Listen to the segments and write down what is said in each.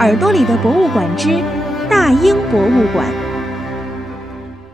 耳朵里的博物馆之大英博物馆。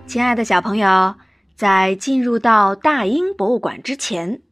亲爱的小朋友，在进入到大英博物馆之前，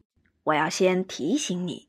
我要先提醒你，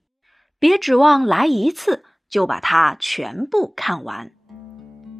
别指望来一次就把它全部看完，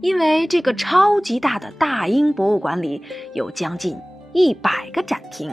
因为这个超级大的大英博物馆里有将近一百个展厅，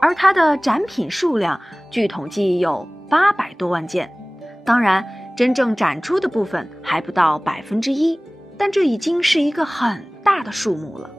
而它的展品数量据统计有八百多万件。当然，真正展出的部分还不到百分之一，但这已经是一个很大的数目了。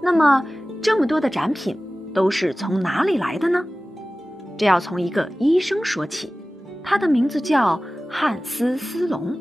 那么，这么多的展品都是从哪里来的呢？这要从一个医生说起，他的名字叫汉斯·斯隆。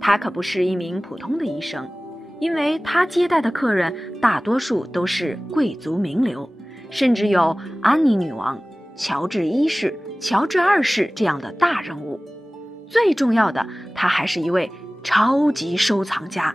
他可不是一名普通的医生，因为他接待的客人大多数都是贵族名流，甚至有安妮女王、乔治一世。乔治二世这样的大人物，最重要的，他还是一位超级收藏家。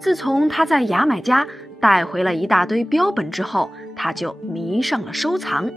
自从他在牙买加带回了一大堆标本之后，他就迷上了收藏，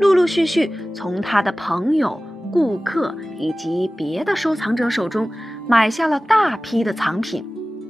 陆陆续续从他的朋友、顾客以及别的收藏者手中买下了大批的藏品，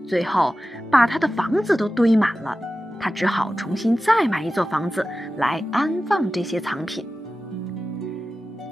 最后把他的房子都堆满了，他只好重新再买一座房子来安放这些藏品。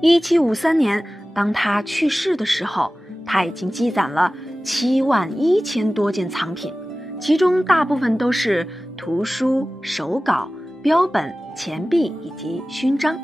一七五三年，当他去世的时候，他已经积攒了七万一千多件藏品，其中大部分都是图书、手稿、标本、钱币以及勋章。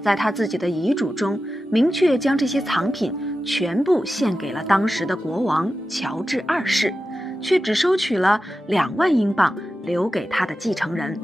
在他自己的遗嘱中，明确将这些藏品全部献给了当时的国王乔治二世，却只收取了两万英镑留给他的继承人。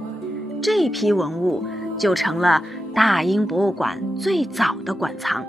这批文物就成了。大英博物馆最早的馆藏，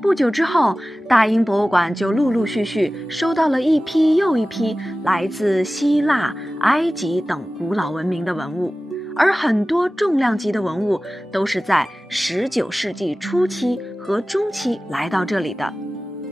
不久之后，大英博物馆就陆陆续续收到了一批又一批来自希腊、埃及等古老文明的文物，而很多重量级的文物都是在19世纪初期和中期来到这里的，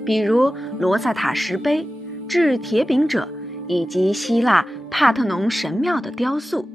比如罗塞塔石碑、制铁饼者以及希腊帕特农神庙的雕塑。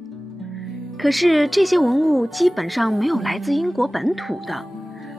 可是这些文物基本上没有来自英国本土的。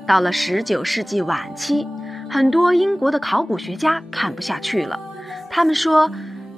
到了十九世纪晚期，很多英国的考古学家看不下去了，他们说：“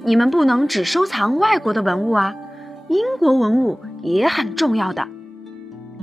你们不能只收藏外国的文物啊，英国文物也很重要的。”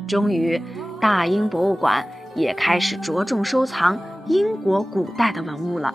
终于，大英博物馆也开始着重收藏英国古代的文物了。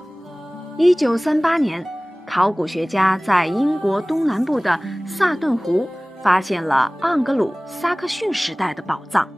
一九三八年，考古学家在英国东南部的萨顿湖。发现了盎格鲁撒克逊时代的宝藏，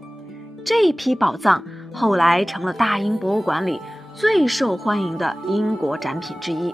这批宝藏后来成了大英博物馆里最受欢迎的英国展品之一。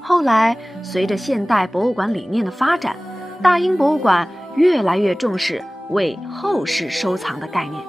后来，随着现代博物馆理念的发展，大英博物馆越来越重视为后世收藏的概念，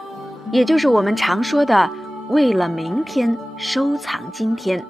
也就是我们常说的“为了明天收藏今天”。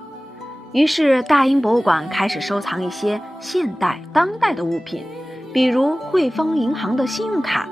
于是，大英博物馆开始收藏一些现代当代的物品。比如汇丰银行的信用卡、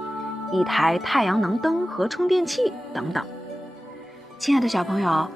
一台太阳能灯和充电器等等。亲爱的小朋友，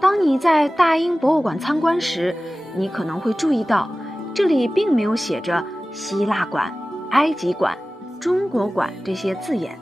当你在大英博物馆参观时，你可能会注意到，这里并没有写着希腊馆、埃及馆、中国馆这些字眼。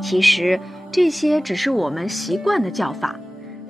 其实这些只是我们习惯的叫法。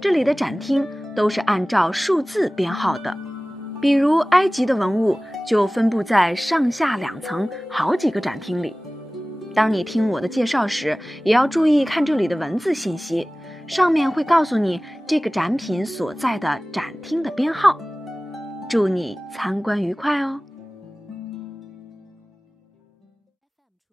这里的展厅都是按照数字编号的。比如埃及的文物就分布在上下两层好几个展厅里。当你听我的介绍时，也要注意看这里的文字信息，上面会告诉你这个展品所在的展厅的编号。祝你参观愉快哦！